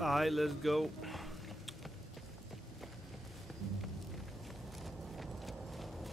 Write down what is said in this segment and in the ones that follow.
Alright, let's go.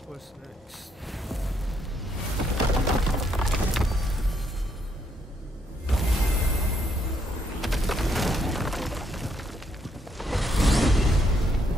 What's next?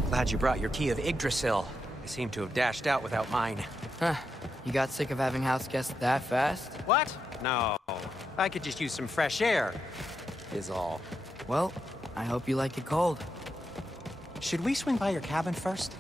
Glad you brought your key of Yggdrasil. I seem to have dashed out without mine. Huh. You got sick of having house guests that fast? What? No. I could just use some fresh air. Is all. Well, I hope you like it cold. Should we swing by your cabin first?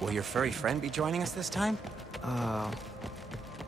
Will your furry friend be joining us this time? Uh...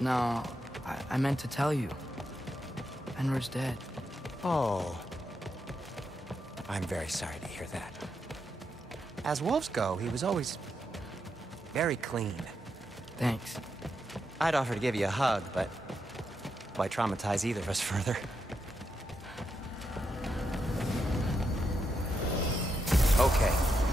No, I, I meant to tell you. Fenrir's dead. Oh. I'm very sorry to hear that. As wolves go, he was always very clean. Thanks. I'd offer to give you a hug, but why traumatize either of us further?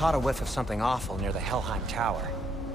Caught a whiff of something awful near the Helheim Tower.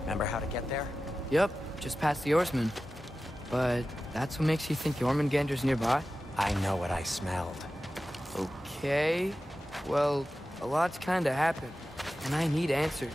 Remember how to get there? Yep, just past the Oarsman. But that's what makes you think Jormungandr's nearby? I know what I smelled. Okay. Well, a lot's kinda happened, and I need answers.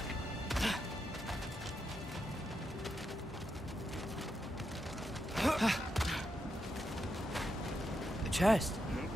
The chest. Hmm?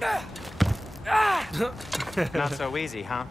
Not so easy, huh?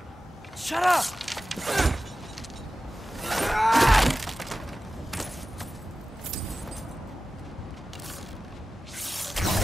Shut up!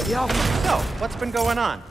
Yo, so, what's been going on?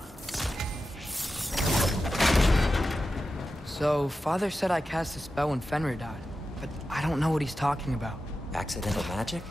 So, Father said I cast a spell when Fenrir died, but I don't know what he's talking about. Accidental magic?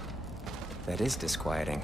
That is disquieting.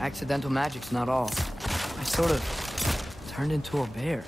Accidental magic's not all. I sort of turned into a bear.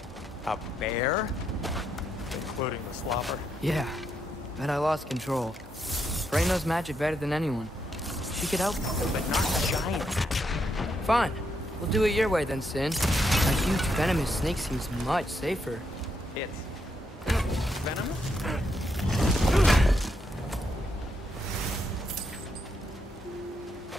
A bear? Including the slobber. Yeah, but I lost control. Frey knows magic better than anyone. She could help me. But not giant. Fine. We'll do it your way then, Sin. A huge venomous snake seems much safer. It's...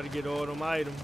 venom? Gotta get all them items.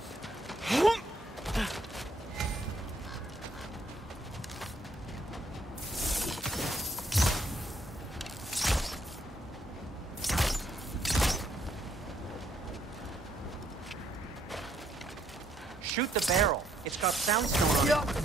Shoot the barrel. It's got soundstone on it.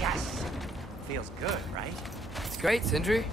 Yes. Feels good, right? It's great, Sindri.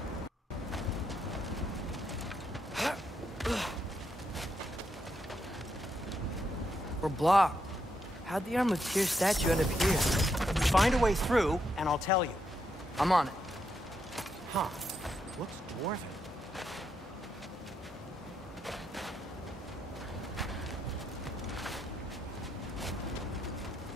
We're blocked. How'd the Arm of Tyr statue end up here? Find a way through, and I'll tell you. I'm on it. Huh. Looks dwarven.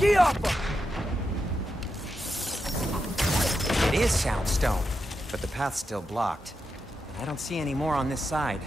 Get off her! It is soundstone, but the path's still blocked. I don't see any more on this side.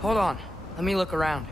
Hold on. Let me look around.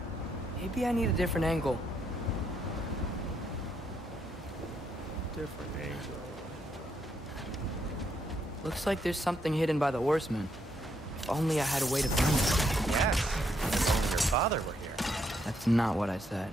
Maybe I need a different angle. Different angle. Looks like there's something hidden by the Oarsman. If only I had a way to find it. Yes. If only your father were here. That's not what I said.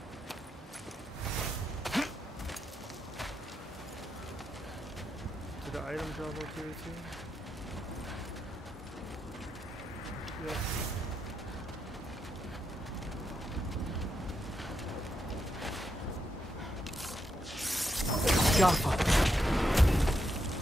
Did the item drop here too? Yep. Jaffa.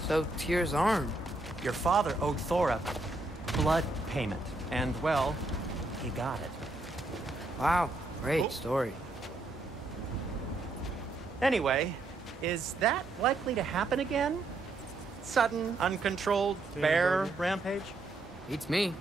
So, Tyr's arm. Your father owed Thor a blood payment. And, well, he got it. Wow, great story. Anyway, is that likely to happen again? Sudden, uncontrolled Damn, bear buddy. rampage? Beats me.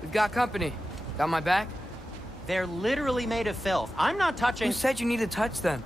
We've got company. Got my back? They're literally made of filth. I'm not touching... Who said you need to touch them?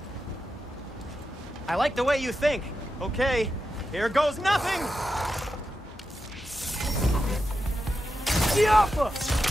I like the way you think. Okay, here goes nothing! Jaffa!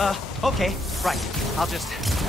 Uh, okay, right. I'll just...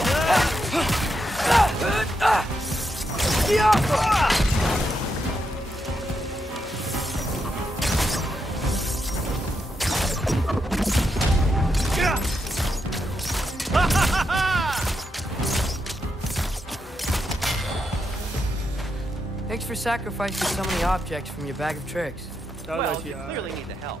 sacrificing so many objects from your bag of tricks. That was Well, you alright. clearly need the help.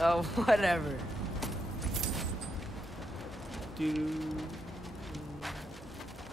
Oh, whatever. Do.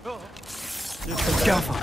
Oh, Just Careful.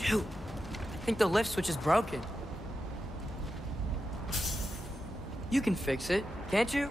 Shoot. I think the lift switch is broken. You can fix it, can't you?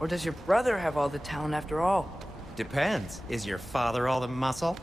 Or does your brother have all the talent after all? Depends. Is your father all the muscle?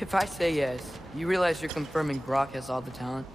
If I say yes, you realize you're confirming Brok has all the talent?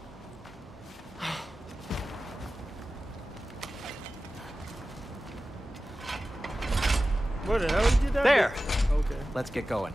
Where the hell did that? There. bit? Okay. Let's get going.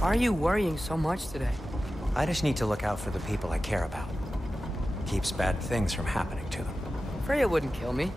Why are you worrying so much today? I just need to look out for the people I care about. Keeps bad things from happening to them. Freya wouldn't kill me.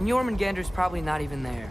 And Jormungandr's probably not even there.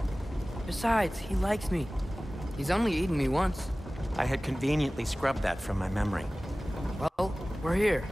Besides, he likes me. He's only eaten me once. I had conveniently scrubbed that from my memory. Well, we're here.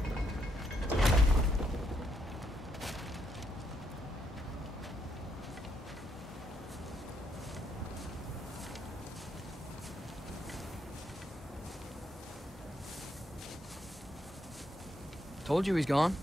Told you he's gone.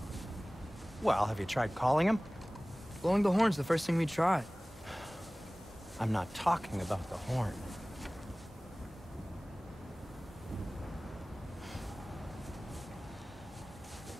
Well, have you tried calling him? Blowing the horn's the first thing we tried. I'm not talking about the horn.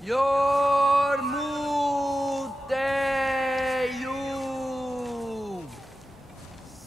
Yormuteyu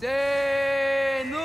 Senu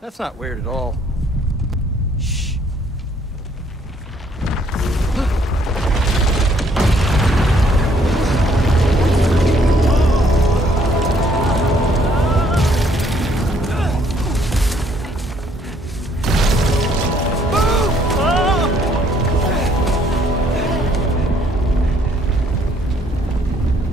That's not weird at all.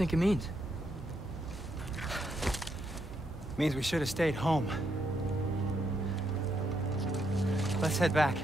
Think it means? Means we should have stayed home. Let's head back.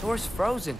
Door's frozen.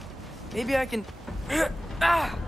Maybe I can... ah!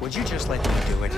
Would you just let me do it?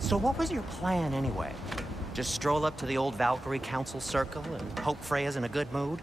So what was your plan anyway? Just stroll up to the old Valkyrie Council Circle and hope Freya's in a good mood?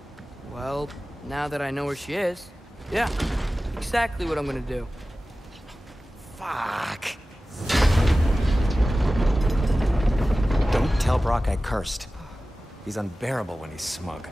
Well, now that I know where she is, yeah, exactly what I'm gonna do. Fuck. Don't tell Brok I cursed. He's unbearable when he's smug.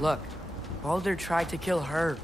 Look, Baldur tried to kill her.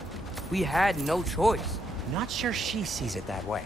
We had no choice. Not sure she sees it that way.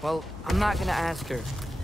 Well, I'm not gonna ask her.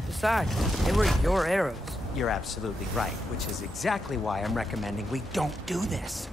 Besides, they were your arrows. You're absolutely right, which is exactly why I'm recommending we don't do this.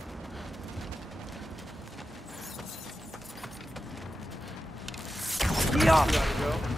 Yeah.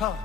Well,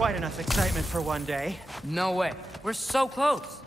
quite enough excitement for one day. No way. We're so close.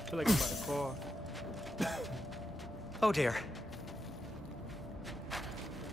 I feel like I'm by the car. Oh dear.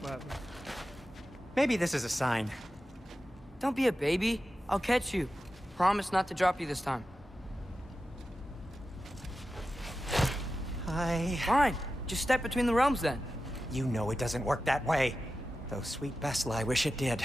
What happened? Maybe this is a sign. Don't be a baby. I'll catch you. Promise not to drop you this time. I... Fine. Just step between the realms then. You know it doesn't work that way. Though sweet Bessel, I wish it did.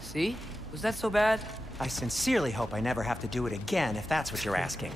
See? Was that so bad? I sincerely hope I never have to do it again, if that's what you're asking.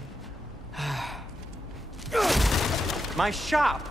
My shop!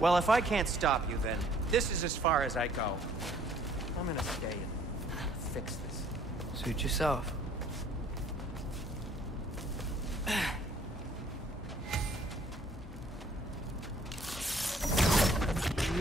Well, if I can't stop you, then this is as far as I go. I'm gonna stay and fix this. Suit yourself.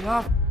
Yeah. Hmm.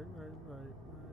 Right, right, right, right.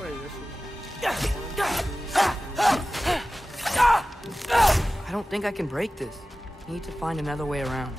Wait, this is. I don't think I can break this. Need to find another way around.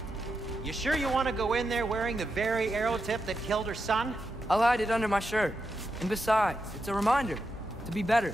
You sure you want to go in there wearing the very arrow tip that killed her son? I'll hide it under my shirt. And besides, it's a reminder to be better.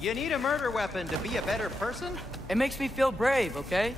You need a murder weapon to be a better person? It makes me feel brave, okay?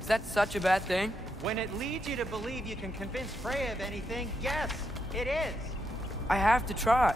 Is that such a bad thing? When it leads you to believe you can convince Freya of anything, yes, it is. I have to try.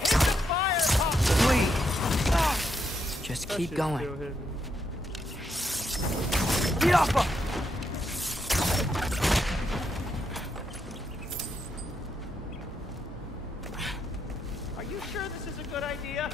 Hit the fire, Pop! Please. Just keep going. still. Get off her! Are you sure this is a good idea?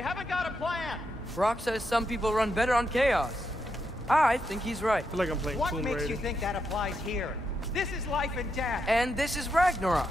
You haven't got a plan. Brok says some people run better on chaos. Ah, I think he's right. I feel like I'm playing What Tomb makes Raider. you think that applies here? This is life and death. And this is Ragnarok.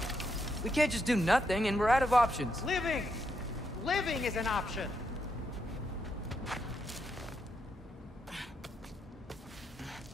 We can't just do nothing, and we're out of options. Living! Living is an option.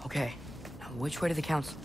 Okay, now which way to the council?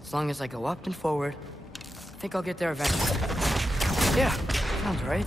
As long as I go up and forward, I think I'll get there eventually. Yeah, sounds right.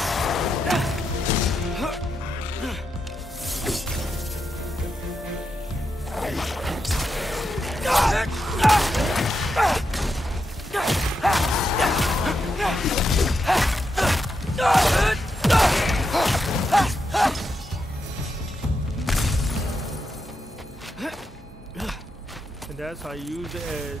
How you use the edge.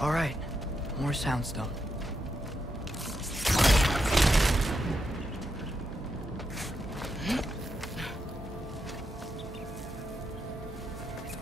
All right, more soundstone.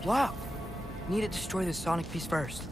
Blocked. Need to destroy the sonic piece first.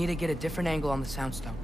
Need to get a different angle on the soundstone.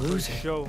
Lose it. Show.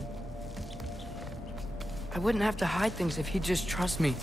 I wouldn't have to hide things if he'd just trust me.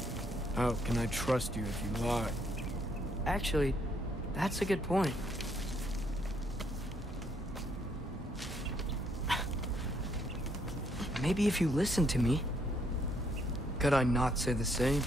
How can I trust you if you lie? Actually, that's a good point. Maybe if you listen to me. Could I not say the same?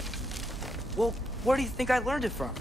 Well, where do you think I learned it from?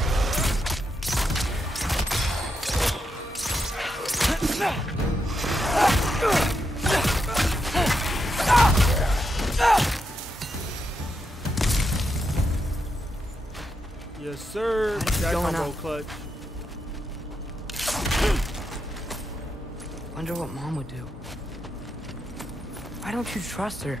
Don't you trust her?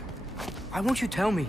Why won't you tell me?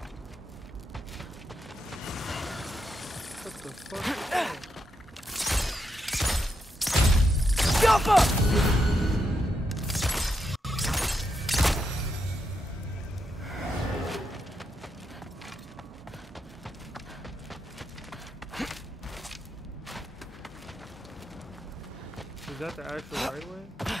Is that the actual right way? I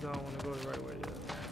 don't want to go the right way yet.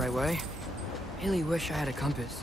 Right way. Really wish I had a compass.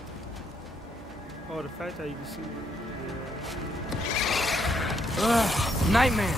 Oh, the fact that you can see. Yeah. Ugh, nightmare.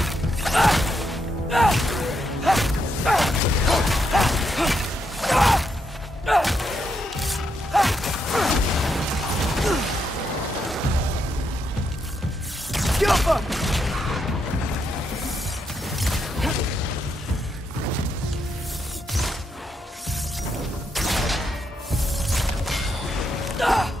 Quick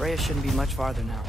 Freya shouldn't be much farther now.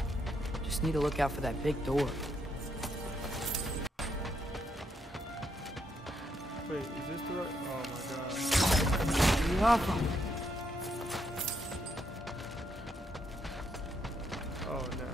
Just need to look out for that big door. Wait, is this the right? Oh my god. You have them. Oh no.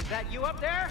Is that you up there?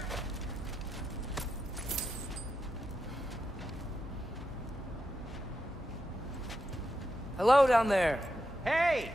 Hello down there. Hey!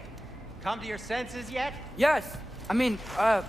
Come to your senses yet? Yes, I mean, uh,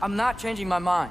I'm not changing my mind.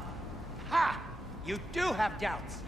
Ha! You do have doubts.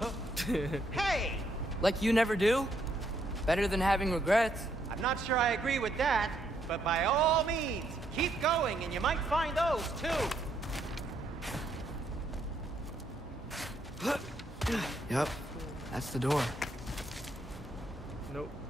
Huh. hey! Like you never do? Better than having regrets. I'm not sure I agree with that, but by all means, keep going and you might find those too. Yep, that's the door. Nope.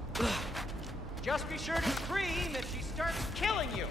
Just be sure to scream if she starts killing you.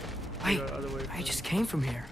Wait, the other way I first. just came from here.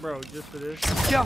Bro, just for this. Yeah.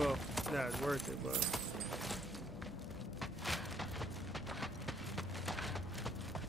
Well, nah, it's worth it, but.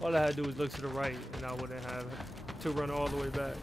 All I had to do was look to the right, and I wouldn't have to run all the way back.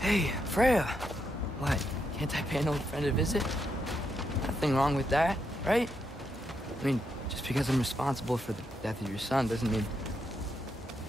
Hey, Freya. What? Can't I pay an old friend a visit? Nothing wrong with that, right? I mean, just because I'm responsible for the death of your son doesn't mean.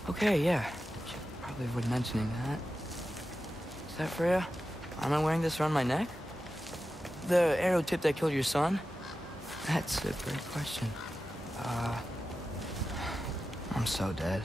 Okay, yeah. Probably avoid mentioning that. Is that Freya? Am I wearing this around my neck? The arrow tip that killed your son? That's a great question. Uh. I'm so dead.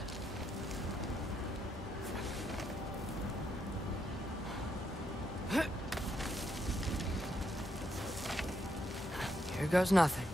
Here goes nothing.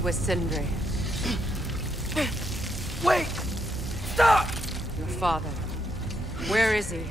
Have with Sindri, Wait! Stop! your father. Where is he?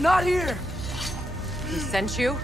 Not here! He sent you?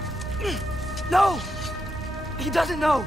No! He doesn't know!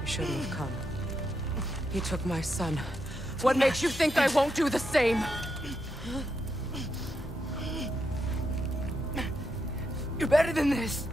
You shouldn't have come. He took my son. What makes you think I won't do the same? You're better than this!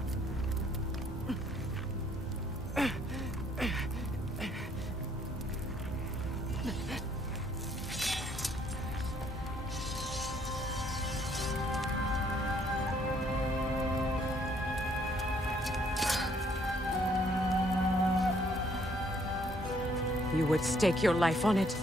Stake your life on it?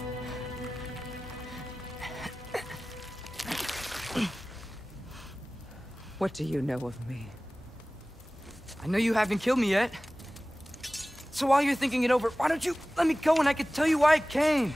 What do you know of me? I know you haven't killed me yet. So while you're thinking it over, why don't you let me go and I can tell you why I came?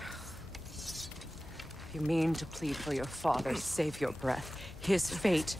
You mean to plead for your father, save your breath. His fate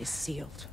is sealed.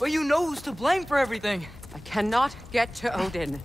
But you know who's to blame for everything. I cannot get to Odin.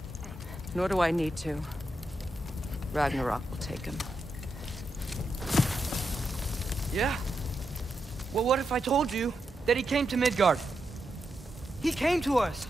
Nor do I need to. Ragnarok will take him. Yeah? Well, what if I told you that he came to Midgard? He came to us.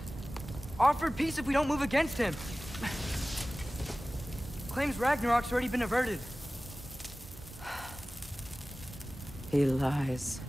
Offered peace if we don't move against him. Claims Ragnarok's already been averted. He lies.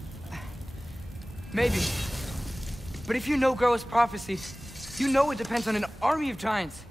Maybe. But if you know Groa's prophecy, you know it depends on an army of giants.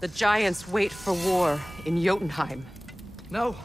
The giants wait for war in Jotunheim. No.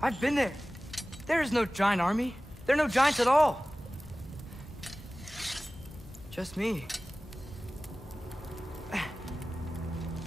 I've been there. There is no giant army. There are no giants at all. Just me.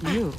You.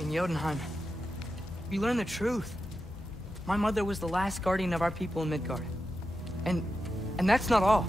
In Jotunheim, we learn the truth. My mother was the last guardian of our people in Midgard. And... and that's not all.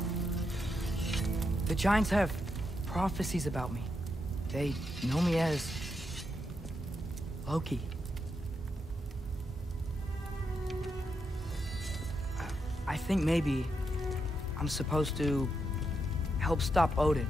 The Giants have prophecies about me. They know me as... Loki. I think maybe I'm supposed to help stop Odin.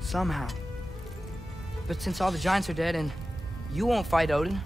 Somehow. But since all the Giants are dead and you won't fight Odin,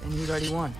then he's already won.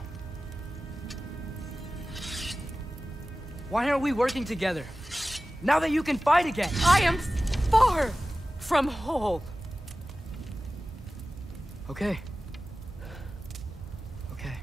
Why aren't we working together? Now that you can fight again! I am far from whole. Okay. Okay.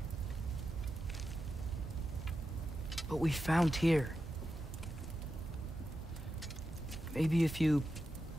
But we found Tyr. Maybe if you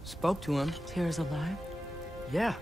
spoke to him. Tyr's alive? Yeah.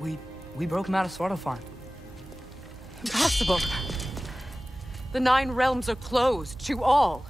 We we broke him out of Svartalfheim. Impossible. The Nine Realms are closed to all.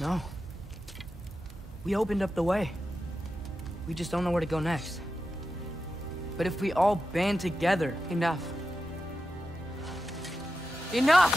No. We opened up the way. We just don't know where to go next. But if we all band together... Enough. Enough!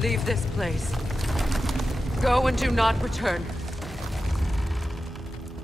Leave this place. Go and do not return.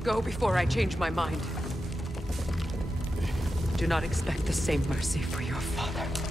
Go before I change my mind. Do not expect the same mercy for your father.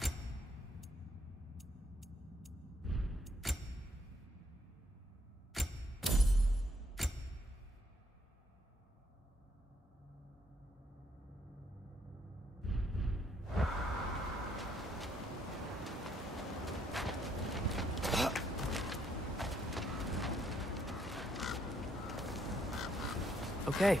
Okay,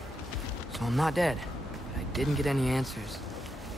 so I'm not dead. But I didn't get any answers.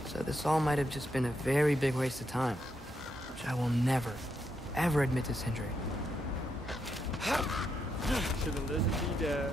So this all might have just been a very big waste of time. Which I will never, ever admit to Sindri. Should've listened to your dad.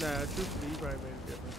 Nah, truthfully, he probably made a difference.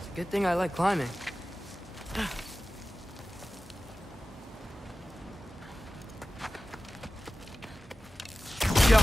It's a good thing I like climbing. Yeah.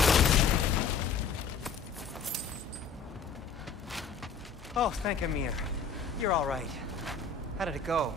Oh, thank Ymir. You're all right. How did it go?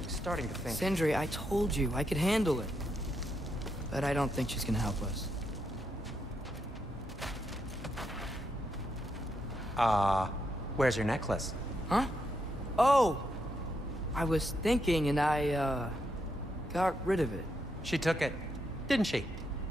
I was starting to think... Sindri, I told you I could handle it. But I don't think she's gonna help us. Uh, where's your necklace? Huh? Oh! I was thinking and I, uh, got rid of it. She took it, didn't she?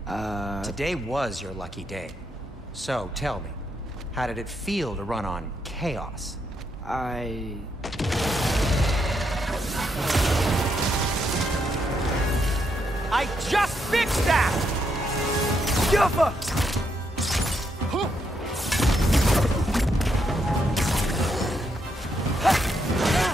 Uh... Today was your lucky day. So, tell me, how did it feel to run on chaos? I... I just fixed that! Juffa!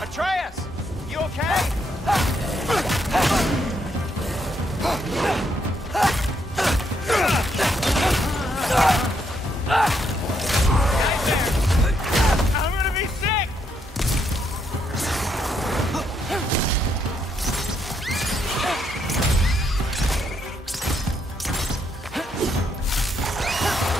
Atreus! You okay?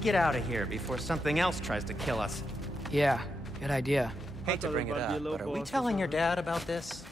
Get out of here before something else tries to kill us. Yeah, good idea. Hate to bring it it might be a up, but are we telling your dad about this?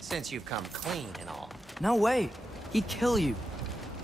Since you've come clean and all. No way! He'd kill you.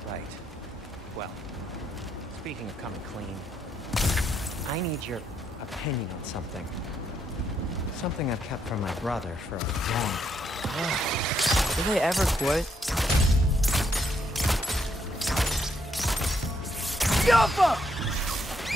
Right. Well, speaking of coming clean, I need your opinion on something. Something I've kept from my brother for a long time. Did they ever quit?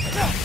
Okay,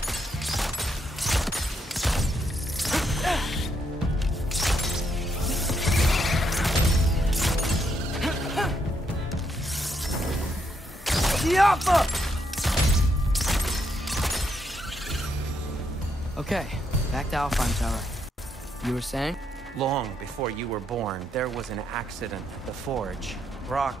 saying? Long before you were born, there was an accident at the forge. Brok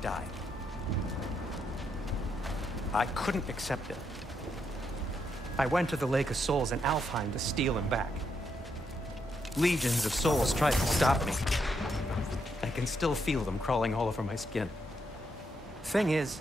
died. I couldn't accept it. I went to the Lake of Souls in Alfheim to steal him back. Legions of souls tried to stop me. I can still feel them crawling all over my skin. Thing is,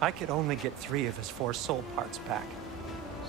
I could only get three of his four soul parts back.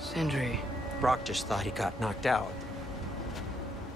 Sindri. Brok just thought he got knocked out.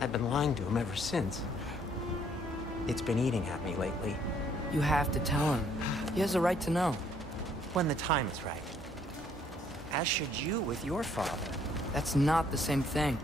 I've been lying to him ever since. It's been eating at me lately. You have to tell him. He has a right to know. When the time is right. As should you with your father. That's not the same thing.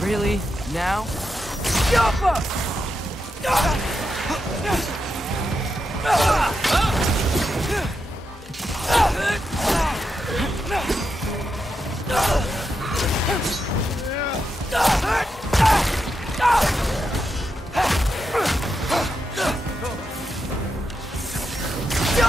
Really? Now?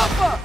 Anyway,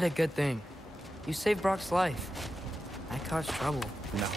did a good thing. You saved Brok's life. I caused trouble. No.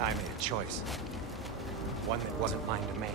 I made a choice. One that wasn't mine to make.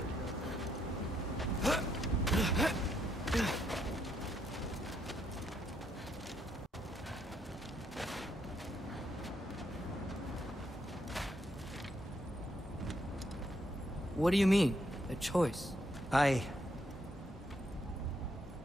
What do you mean? A choice? I...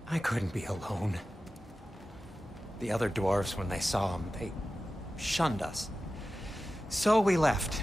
I couldn't be alone. The other dwarves, when they saw him, they shunned us. So we left.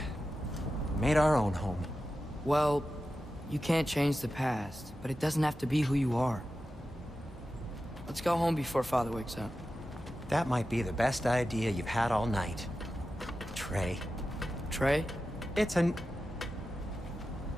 Made our own home. Well, You can't change the past, but it doesn't have to be who you are. Let's go home before Father wakes up. That might be the best idea you've had all night. Trey. Trey? It's an...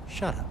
Shut up.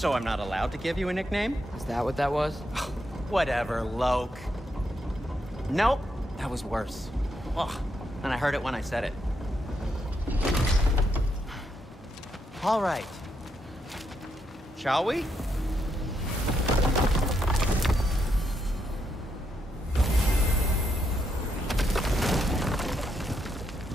So I'm not allowed to give you a nickname? Is that what that was? Whatever, Loke. Nope, that was worse. Ugh, and I heard it when I said it. All right. Shall we?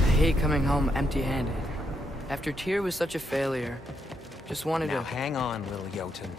I hate coming home empty-handed. After Tyr was such a failure, just wanted Now to... hang on, little Jotun.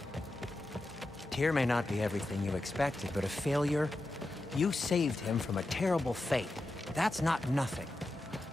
Tyr may not be everything you expected, but a failure? You saved him from a terrible fate. That's not nothing.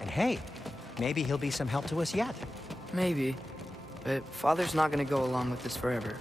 And hey, maybe he'll be some help to us yet. Maybe. But Father's not gonna go along with this forever.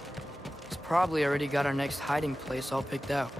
He's probably already got our next hiding place all picked out.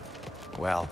Well,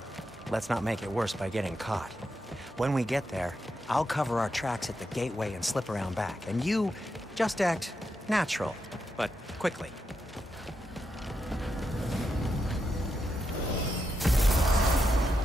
let's not make it worse by getting caught. When we get there, I'll cover our tracks at the gateway and slip around back. And you just act natural, quickly.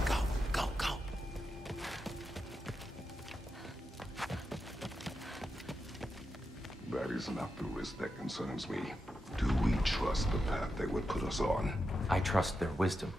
Go, go, go. That is not the risk that concerns me. Do we trust the path they would put us on? I trust their wisdom,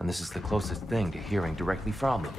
and this is the closest thing to hearing directly from them.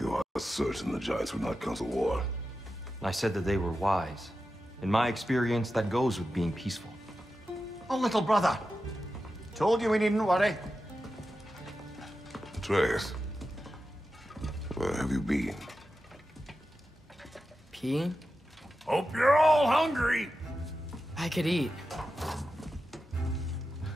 You are certain the Giants would not counsel war? I said that they were wise. In my experience, that goes with being peaceful. Oh, little brother. Told you we needn't worry. Atreus, where have you been? Peeing? Hope you're all hungry. I could eat.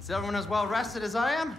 Is everyone as well rested as I am?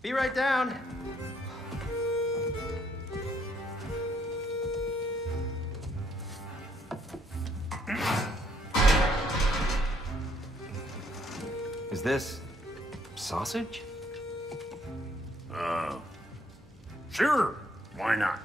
Be right down. Is this sausage? Uh, sure. Why not?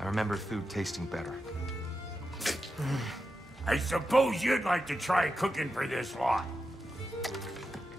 I remember food tasting better. I suppose you'd like to try cooking for this lot.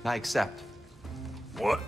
I accept. What?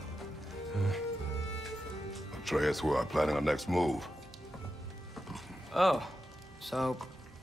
Atreus, we are planning our next move. Oh. So,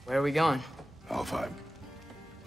where are we going? Alfheim,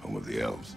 home of the elves.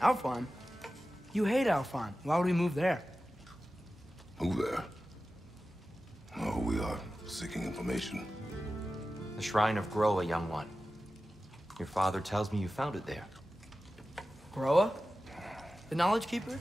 Alfheim? You hate Alfheim. Why would we move there? Move there. Oh, we are seeking information. The Shrine of Groa, young one. Your father tells me you found it there. Groa? The Knowledge Keeper?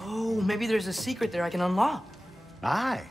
Oh, maybe there's a secret there I can unlock. Aye.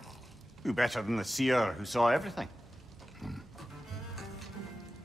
Who better than the seer who saw everything?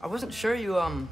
I wasn't sure you, um...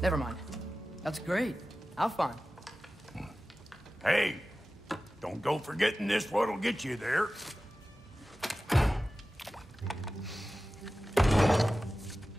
Never mind. That's great. Alfheim. Hey, don't go forgetting this what'll get you there.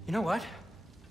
You know what?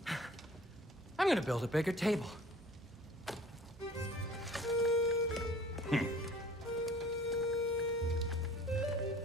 I'm gonna build a bigger table.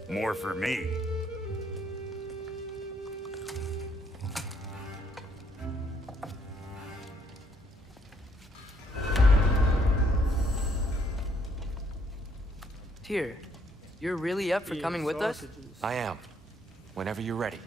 More for me. Tyr, you're really up for coming with us? I am. Whenever you're ready.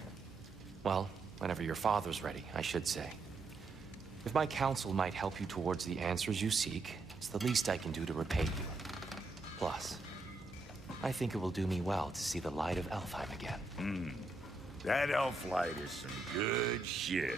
Well, whenever your father's ready, I should say. If my counsel might help you towards the answers you seek, it's the least I can do to repay you. Plus, I think it will do me well to see the light of Elfheim again. Hmm. That elf light is some good shit.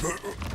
Uh-oh.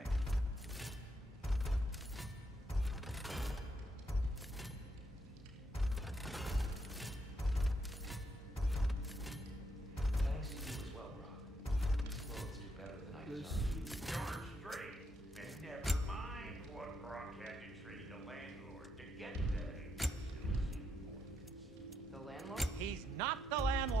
not the landlord.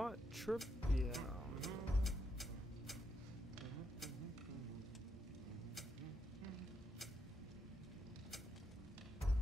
I trip? Yeah.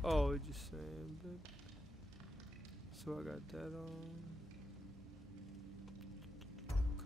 Oh, just saying, but so I got that on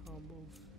combos.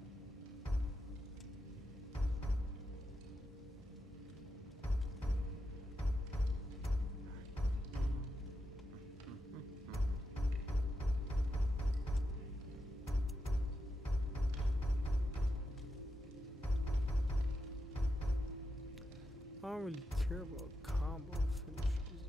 Don't really care about combo finishes.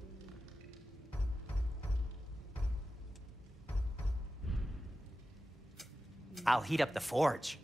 I'll heat up the forge.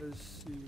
Let's see.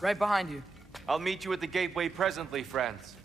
Right behind you. I'll meet you at the gateway presently, friends.